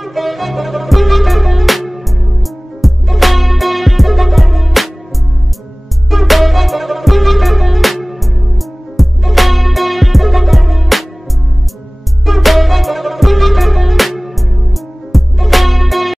Bye.